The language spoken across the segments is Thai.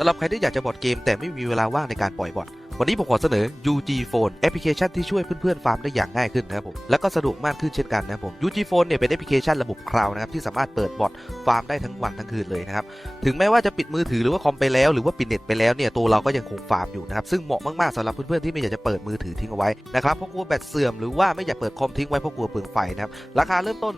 สำหรับใครที่อยากจะบอดเกมแต่ไม่มีเวลาว่างในการปล่อยบอท วันนี้ผมขอเสนอ UG Phone แอปพลิเคชันที่ช่วยเพื่อนๆฟาร์มได้อย่างง่ายขึ้นนะครับผมและก็สะดวกมากขึ้นเช่นกันนะครับผม UG Phone เนี่ยเป็นแอปพลิเคชันระบบคลาวด์นะครับที่สามารถเปิดบอทฟาร์มได้ทั้งวันทั้งคืนเลยนะครับถึงแม้ว่าจะปิดมือถือหรือว่าคอมไปแล้วหรือว่าปิดเน็ตไปแล้วเนี่ยตัวเราก็ยังคงฟาร์มอยู่นะครับซึ่งเหมาะมากๆสำหรับเพื่อนๆที่ไม่อยากจะเปิดมือถือทิ้งเอาไว้นะครับเพราะกลัวแบตเสื่อมหรือว่าไม่อยากเปิดคอมทิ้งไว้เพราะกลัวเปลืองไฟนะครับราคาเริ่มต้น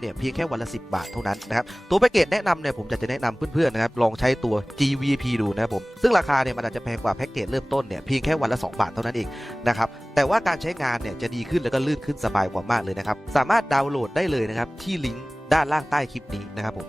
เนี่ยเพียงแค่วันละ 10 บาทเท่านั้นนะครับตัวแพ็กเกจแนะนำเนี่ยผมจะจะแนะนำเพื่อนๆนะครับลองใช้ตัว GVP ดูนะครับผมซึ่งราคาเนี่ยมันอาจจะแพงกว่าแพ็กเกจเริ่มต้นเนี่ยเพียงแค่วันละ2 บาทเท่านั้นเองนะครับแต่ว่าการใช้งานเนี่ยจะดีขึ้นแล้วก็ลื่นขึ้นสบายกว่ามากเลยนะครับสามารถดาวน์โหลดได้เลยนะครับที่ลิงก์ด้านล่างใต้คลิปนี้นะครับผม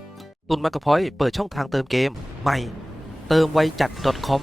ตุนมากระพอยเปิดช่องทางเติมเกมใหม่ เติมไวจัด .com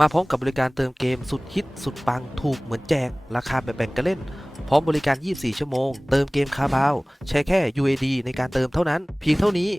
มาพร้อมกับบริการเติมเกมสุดฮิตสุดปังถูกเหมือนแจกราคาแบบแบ่งกันเล่น พร้อมบริการ 24 ชั่วโมง เติมเกมคาบาว ใช้แค่ UAD ในการเติมเท่านั้น เพียงเท่านี้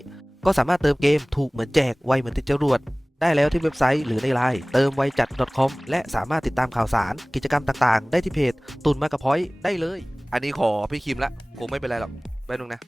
ก็สามารถเติมเกมถูกเหมือนแจกไวเหมือนติดจรวด ได้แล้วที่เว็บไซต์หรือในไลน์เติมไวจัด .com และสามารถติดตามข่าวสารกิจกรรมต่างๆ ได้ที่เพจตุนมากระพอยได้เลย อันนี้ขอพี่คิมละคงไม่เป็นไรหรอกไปนึงนะ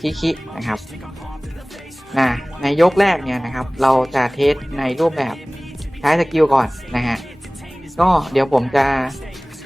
คิคินะครับนะในยกแรกเนี่ยนะครับ เราจะเทสในรูปแบบใช้สกิลก่อนนะฮะก็เดี๋ยวผมจะ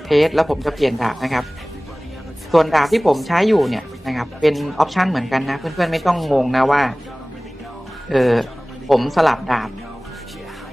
เทสแล้วผมจะเปลี่ยนดาบนะครับ ส่วนดาบที่ผมใช้อยู่เนี่ยนะครับเป็นออปชันเหมือนกันนะ เพื่อนๆไม่ต้องงงนะว่า เออผมสลับดาบ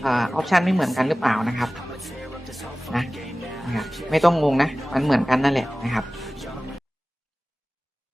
อ่าออปชันไม่เหมือนกันหรือเปล่านะครับนะนะครับไม่ต้องงงนะ มันเหมือนกันนั่นแหละนะครับ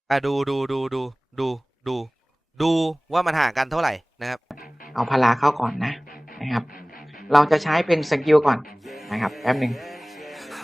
อะดูดูดูดูดูดูดูว่ามันห่างกันเท่าไหร่นะครับ เอาพลาเข้าก่อนนะนะครับ เราจะใช้เป็นสกิลก่อนนะครับแป๊บหนึ่ง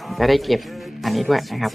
ผมจะได้เก็บอันนี้ด้วยนะครับ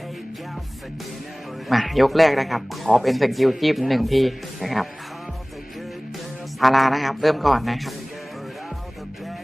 มายกแรกนะครับ ขอเป็นสกิลจิ้มหนึ่งทีนะครับพารานะครับ เริ่มก่อนนะครับ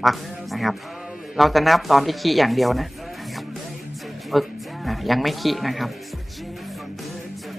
ปักนะครับ เราจะนับตอนที่ขี้อย่างเดียวนะนะครับปึ๊กอะยังไม่ขี้นะครับ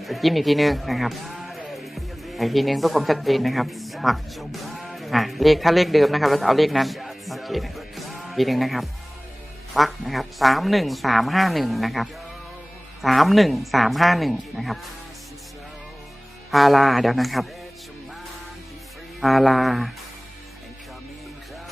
จะจิ้มอีกทีนึงนะครับอีกทีนึงเพื่อความชัดเจนนะครับปักอะเลขถ้าเลขเดิมนะครับ เราจะเอาเลขนั้นโอเคนะทีนึงนะครับปักนะครับสามหนึ่งสามห้าหนึ่งนะครับสามหนึ่งสามห้าหนึ่งนะครับพาราเดี๋ยวนะครับ พารา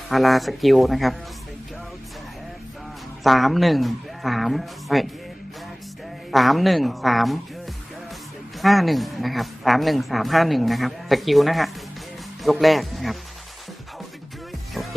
พาราสกิลนะครับสามหนึ่งสามเอ้ยสามหนึ่งสามห้าหนึ่งนะครับสามหนึ่งสามห้าหนึ่งนะครับ สกิลนะฮะยกแรกนะครับ โอเค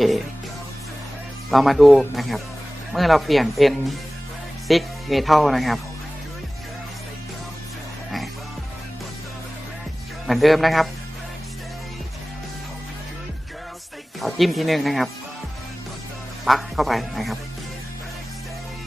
เรามาดูนะครับ เมื่อเราเปลี่ยนเป็นซิกเมทัลนะครับเหมือนเดิมนะครับ เอาจิ้มทีหนึงนะครับปักเข้าไปนะครับ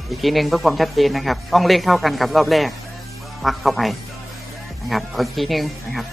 อีกทีหนึ่งเพื่อความชัดเจนนะครับ ต้องเลขเท่ากันกับรอบแรกปักเข้าไปนะครับเอาอีกทีหนึ่งนะครับ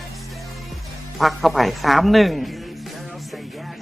พักเข้าไปสามหนึ่ง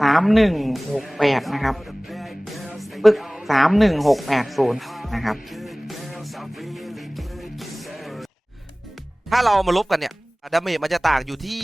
สามหนึ่งหกแปดนะครับปึ๊กสามหนึ่งหกแปดศูนย์นะครับ ถ้าเราเอามาลบกันเนี่ยดาเมจมันจะต่างอยู่ที่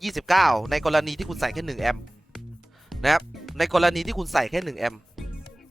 329 ในกรณีที่คุณใส่แค่1แอมป์ นะครับในกรณีที่คุณใส่แค่1แอมป์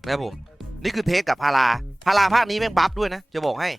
นะครับผมนี่คือเทสกับพาราพาราภาคนี้แม่งบัฟด้วยนะ จะบอกให้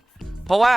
เพราะว่า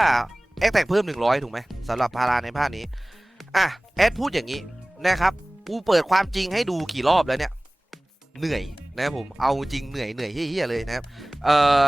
แอคแตกเพิ่ม 100 ถูกไหมสำหรับพาราในภาคนี้อะแอดพูดอย่างนี้นะครับกูเปิดความจริงให้ดูกี่รอบแล้วเนี่ยเหนื่อยนะครับผมเอาจริงเหนื่อยเหนื่อยเฮี้ยๆเลยนะครับเอ่อ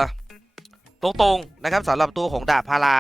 ตรงๆนะครับสำหรับตัวของดาบพารา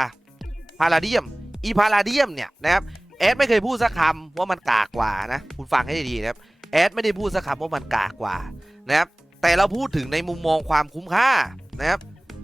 พาราเดียมอีพาราเดียมเนี่ยนะครับแอดไม่เคยพูดสักคำว่ามันกากกว่านะ คุณฟังให้ดีนะครับ แอดไม่ได้พูดสักคำว่ามันกากกว่านะครับแต่เราพูดถึงในมุมมองความคุ้มค่านะครับ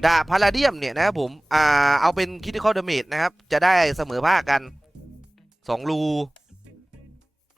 ดาบพาราเดียมเนี่ยนะครับผมอ่าเอาเป็นคิดที่เข้าดาเมจนะครับ จะได้เสมอภาคกัน2รู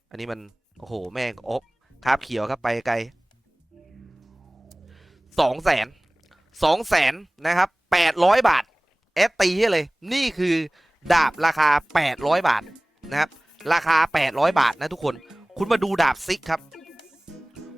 อันนี้มัน โอ้โห แม่งอบคาบเขียวครับไปไกลสองแสนสองแสนนะครับแปดร้อยบาทแอดตีให้เลย นี่คือดาบราคา800บาทนะครับ ราคา800บาทนะทุกคน คุณมาดูดาบซิกครับ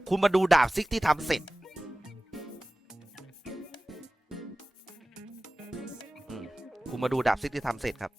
คุณมาดูดาบซิกที่ทำเสร็จ คุณมาดูดาบซิกที่ทำเสร็จครับ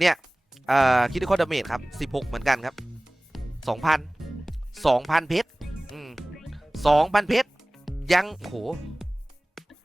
เนี่ยคิดข้อดาเมจครับ 16 เหมือนกันครับ 2,000 2,000 เพชรสอืม2,000เพชร ยังโห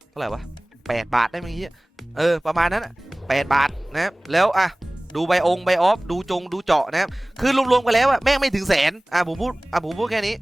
เท่าไหร่วะ8บาทได้ไหมเงี้ยเออ ประมาณนั้นอะ8บาทนะครับแล้วอะ ดูใบองใบออฟดูจงดูเจาะนะครับคือรวมๆกันแล้วอะแม่งไม่ถึงแสนอะผมพูดอะผมพูดแค่นี้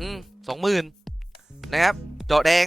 อืมสองหมื่นนะครับเจาะแดง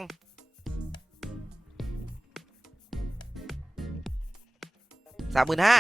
สามหมื่นห้า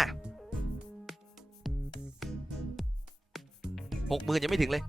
หกหมื่นยังไม่ถึงเลย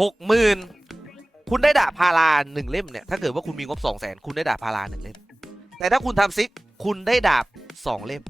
หกหมื่น คุณได้ดาบพาราหนึ่งเล่มเนี่ยถ้าเกิดว่าคุณมีงบสองแสนคุณได้ดาบพาราหนึ่งเล่ม แต่ถ้าคุณทำซิกคุณได้ดาบสองเล่ม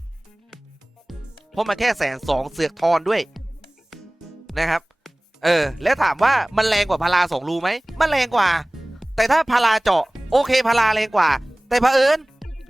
เพราะมันแค่แสนสองเสือกทอนด้วยนะครับ เออ แล้วถามว่ามันแรงกว่าพาราสองรูไหมมันแรงกว่า แต่ถ้าพาราเจาะโอเคพาราแรงกว่า แต่เผอิญ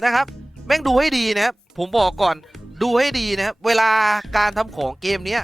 นะครับ แม่งดูให้ดีนะครับผมบอกก่อนดูให้ดีนะครับเวลาการทำของเกมเนี้ย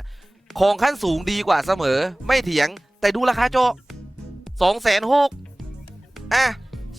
ของขั้นสูงดีกว่าเสมอไม่เถียง แต่ดูราคาโจ สองแสนหกอะ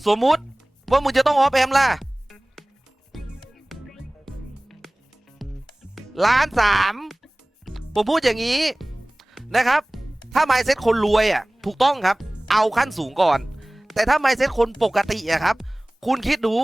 สมมุติว่ามึงจะต้องออฟแอมล่ะล้านสามผมพูดอย่างนี้นะครับ ถ้าไมเซ็ตคนรวยอะ ถูกต้องครับ เอาขั้นสูงก่อน แต่ถ้าไมเซ็ตคนปกติอะครับ คุณคิดดู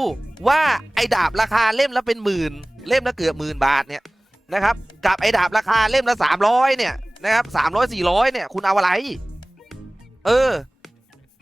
ว่าไอ้ดาบราคาเล่มละเป็นหมื่น เล่มละเกือบหมื่นบาทเนี่ยนะครับ กับไอ้ดาบราคาเล่มละสามร้อยเนี่ยนะครับสามร้อยสี่ร้อยเนี่ย คุณเอาอะไร เออ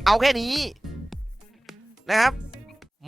เอาแค่นี้นะครับ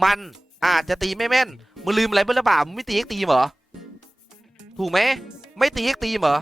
มันอาจจะตีไม่แม่นมึงลืมอะไรเปล่ามึงไม่ตีเอ็กตีเหรอถูกไหมไม่ตีเอ็กตีเหรอ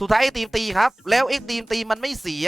สุดท้ายเอ็กตีมตีครับ แล้วเอ็กตีมตีมันไม่เสีย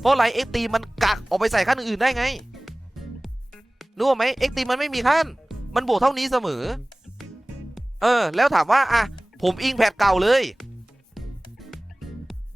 เพราะอะไรเอ็กตีมมันกักออกไปใส่ขั้นอื่นได้ไงนึกออกไหมเอ็กตีมมันไม่มีขั้น มันบวกเท่านี้เสมอ เออ แล้วถามว่าอะผมอิงแพดเก่าเลย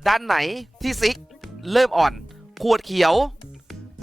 ดันไหนที่ซิก เริ่มอ่อน ขวดเขียว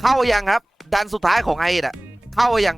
เข้ายังครับ ดันสุดท้ายของไอ้อะเข้ายัง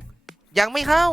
ยังไม่เข้า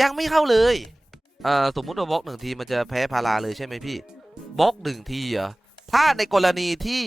ยังไม่เข้าเลยเอ่อสมมุติว่าบล็อกหนึ่งทีมันจะแพ้พาราเลยใช่ไหมพี่บล็อกหนึ่งทีเหรอถ้าในกรณีที่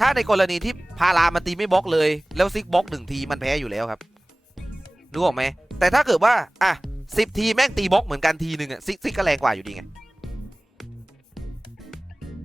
ถ้าในกรณีที่พารามันตีไม่บล็อกเลย แล้วซิกบล็อกหนึ่งทีมันแพ้อยู่แล้วครับนึกออกไหมแต่ถ้าเกิดว่าอะสิบทีแม่งตีบล็อกเหมือนกันทีหนึ่งอะซิกซิกก็แรงกว่าอยู่ดีไง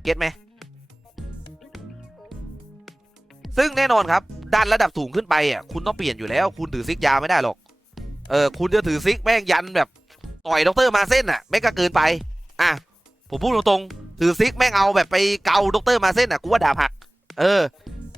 เก็ตไหม ซึ่งแน่นอนครับดันระดับสูงขึ้นไปอะคุณต้องเปลี่ยนอยู่แล้ว คุณถือซิกยาไม่ได้หรอก เออคุณจะถือซิกแม่งยันแบบต่อยด็อกเตอร์มาเส้นอะแม่งก็เกินไป อะผมพูดตรงๆถือซิกแม่งเอาแบบไปเกาด็อกเตอร์มาเส้นอะกูว่าดาบหัก เออ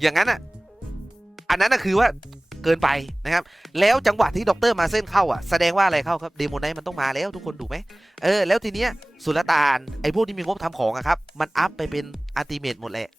อย่างนั้นอะ อันนั้นอะคือว่าเกินไปนะครับ แล้วจังหวะที่ด็อกเตอร์มาเส้นเข้าอะแสดงว่าอะไรเข้าครับเดโมไนท์มันต้องมาแล้วทุกคนถูกไหมเออแล้วทีเนี้ยสุลต่านไอ้พวกที่มีงบทำของอะครับ มันอัพไปเป็นอัลติเมทหมดแหละ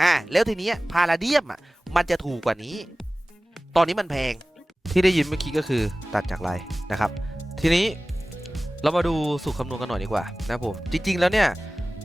อะแล้วทีนี้พาราเดียมอะมันจะถูกกว่านี้ ตอนนี้มันแพงที่ได้ยินเมื่อกี้ก็คือตัดจากไรนะครับ ทีนี้เรามาดูสูตรคำนวณกันหน่อยดีกว่านะครับผมจริง ๆ แล้วเนี่ย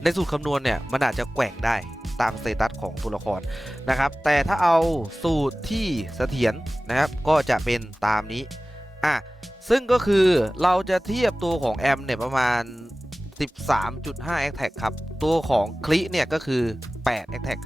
ในสูตรคำนวณเนี่ยมันอาจจะแกว่งได้ตามสเตตัสของตัวละครนะครับ แต่ถ้าเอาสูตรที่เสถียรนะครับก็จะเป็นตามนี้อะซึ่งก็คือเราจะเทียบตัวของแอมเนี่ยประมาณ 13.5 a t t a c ครับ ตัวของคลิเนี่ยก็คือ 8 a t t a c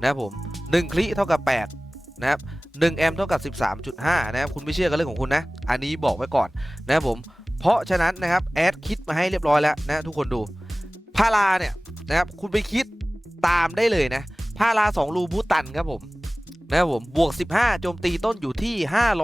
นะครับผม 1 คลิเท่ากับ 8 นะครับ1แอมเท่ากับ 13.5 นะครับ คุณไม่เชื่อก็เรื่องของคุณนะ อันนี้บอกไว้ก่อนนะครับผม เพราะฉะนั้นนะครับแอดคิดมาให้เรียบร้อยแล้วนะทุกคนดูพาราเนี่ยนะครับคุณไปคิดตามได้เลยนะพารา2รูบูตันครับผมนะครับผมบวก 15 โจมตีต้นอยู่ที่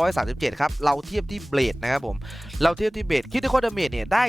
537 ครับ เราเทียบที่เบลดนะครับผม เราเทียบที่เบลดคิดที่โคดเมจเนี่ยได้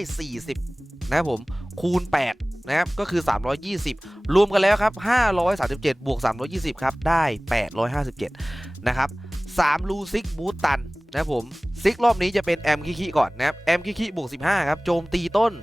40 นะครับผม คูณ 8 นะครับ ก็คือ 320 รวมกันแล้วครับ 537 บวก 320 ครับ ได้ 857 นะครับ3ลูซิกบูตตันนะผมซิกรอบนี้จะเป็นแอมคิคิก่อนนะครับแอมคิคิบวก 15 ครับ โจมตีต้น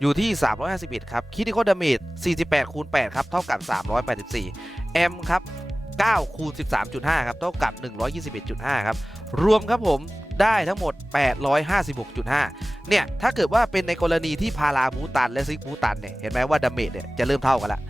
อยู่ที่ 351 ครับคิดที่โคดาเมจ48คูณ8ครับ เท่ากับ 384 แอมครับ9คูณ13.5 ครับ เท่ากับ 121.5 ครับ รวมครับผม ได้ทั้งหมด 856.5 เนี่ย ถ้าเกิดว่าเป็นในกรณีที่พาราบูตันและซิกบูตันเนี่ย เห็นไหมว่าดาเมจเนี่ยจะเริ่มเท่ากันละ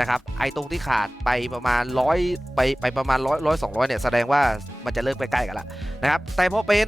นะครับไอตรงที่ขาดไปประมาณ100ไปไปประมาณ100 100 200เนี่ย แสดงว่ามันจะเริ่มใกล้ๆกันละนะครับ แต่พอเป็น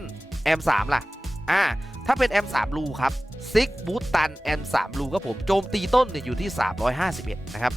M3 ล่ะ อ่า ถ้าเป็น M3 รูครับซิกบูตัน M3 รูครับผมโจมตีต้นเนี่ยอยู่ที่ 351 นะครับ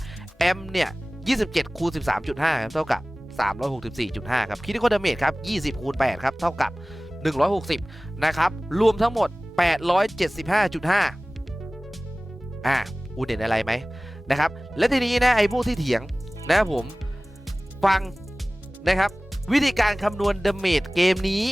M เนี่ย 27คูณ13.5 ครับเท่ากับ 364.5 ครับคิดที่โคดาเมจครับ 20คูณ8ครับเท่ากับ 160 นะครับ รวมทั้งหมด 875.5 อ่าอูเด่นอะไรไหมนะครับ และทีนี้นะไอ้พวกที่เถียงนะผมฟังนะครับ วิธีการคำนวณเดเมจเกมนี้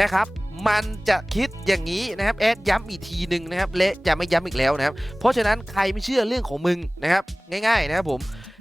นะครับมันจะคิดอย่างนี้นะครับแอดย้ำอีกทีหนึ่งนะครับและจะไม่ย้ำอีกแล้วนะครับเพราะฉะนั้นใครไม่เชื่อเรื่องของมึงนะครับง่ายๆนะครับผม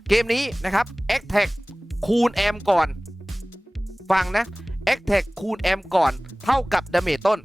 เกมนี้นะครับ a t t a c คูณแอมก่อน ฟังนะ a t t a c คูณแอมก่อน เท่ากับดาเมจต้น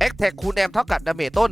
a t t a c คูณแอมเท่ากับดาเมจต้น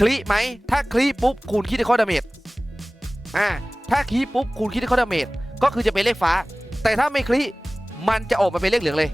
คลิไหม ถ้าคลิปุ๊บคูณคิดที่ข้อดาเมจ อ่า ถ้าคลิปุ๊บคูณคิดที่ข้อดาเมจ ก็คือจะเป็นเลขฟ้า แต่ถ้าไม่คลิมันจะออกมาเป็นเลขเหลืองเลย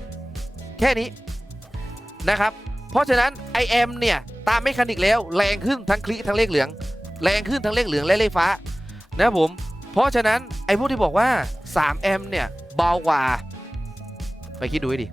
แค่นี้นะครับ เพราะฉะนั้น i m เนี่ย ตามเมคานิกแล้วแรงขึ้นทั้งคลิทั้งเลขเหลือง แรงขึ้นทั้งเลขเหลืองและเลขฟ้านะครับผม เพราะฉะนั้นไอ้พวกที่บอกว่า3แอมเนี่ยเบากว่า ไปคิดดูให้ดิ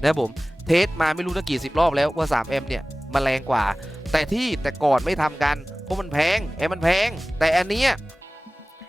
นะครับผม เทสมาไม่รู้ตั้งกี่สิบรอบแล้วว่า3แอมป์เนี่ยมันแรงกว่า แต่ที่แต่ก่อนไม่ทำกันเพราะมันแพงแอมป์มันแพง แต่อันนี้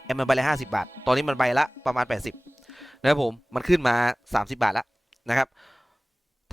แอมป์มันใบละ50บาท ตอนนี้มันใบละประมาณ 80นะครับผมมันขึ้นมา 30 บาทแล้วนะครับ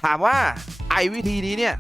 ถามว่าไอ้วิธีนี้เนี่ย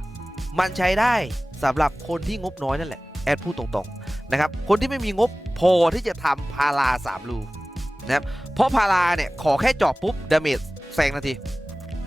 มันใช้ได้สำหรับคนที่งบน้อยนั่นแหละแอดพูดตรงๆนะครับคนที่ไม่มีงบพอที่จะทำพารา3รูนะครับเพราะพาราเนี่ยขอแค่เจาะปุ๊บดาเมจแซงนาที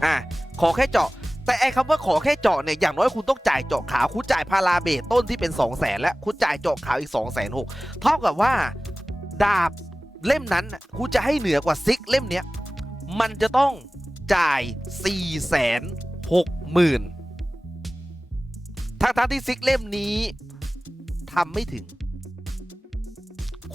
อะขอแค่เจาะ แต่ไอ้คำว่าขอแค่เจาะเนี่ยอย่างน้อยคุณต้องจ่ายเจาะขาวคุณจ่ายพาราเบสต้นที่เป็น 2 0 0แสนแล้วคุณจ่ายเจาะขาวอีก 2 6 0 0 0เท่ากับว่าดาบเล่มนั้นคุณจะให้เหนือกว่าซิกเล่มเนี้ยมันจะต้องจ่าย 4 6 0 0 0 0ทั้งๆที่ซิกเล่มนี้ทำไม่ถึง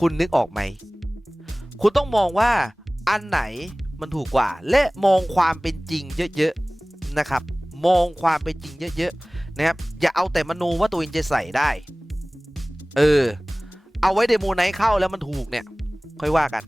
คุณนึกออกไหม คุณต้องมองว่าอันไหนมันถูกกว่า และมองความเป็นจริงเยอะ ๆ นะครับ มองความเป็นจริงเยอะๆนะครับอย่าเอาแต่มโนว่าตัวเองจะใส่ได้ เออ เอาไว้เดโมไนเข้าแล้วมันถูกเนี่ย ค่อยว่ากัน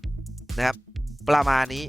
นะครับ ประมาณนี้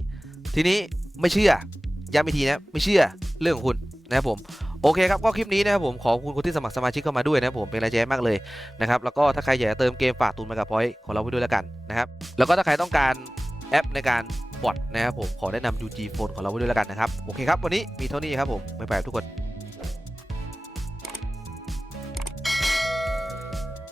ทีนี้ไม่เชื่อย้ำอีกทีนะไม่เชื่อเรื่องของคุณนะครับผมโอเคครับก็คลิปนี้นะครับผมขอบคุณคนที่สมัครสมาชิกเข้ามาด้วยนะครับผมเป็นกำลังใจให้มากเลยนะครับแล้วก็ถ้าใครอยากจะเติมเกมฝากตูนมากับพอยของเราไว้ด้วยแล้วกันนะครับแล้วก็ถ้าใครต้องการแอปในการ บอทนะครับผมขอแนะนำ UG Phone ของเราไว้ด้วยแล้วกันนะครับ โอเคครับ วันนี้มีเท่านี้ครับผม บ๊ายบายทุกคน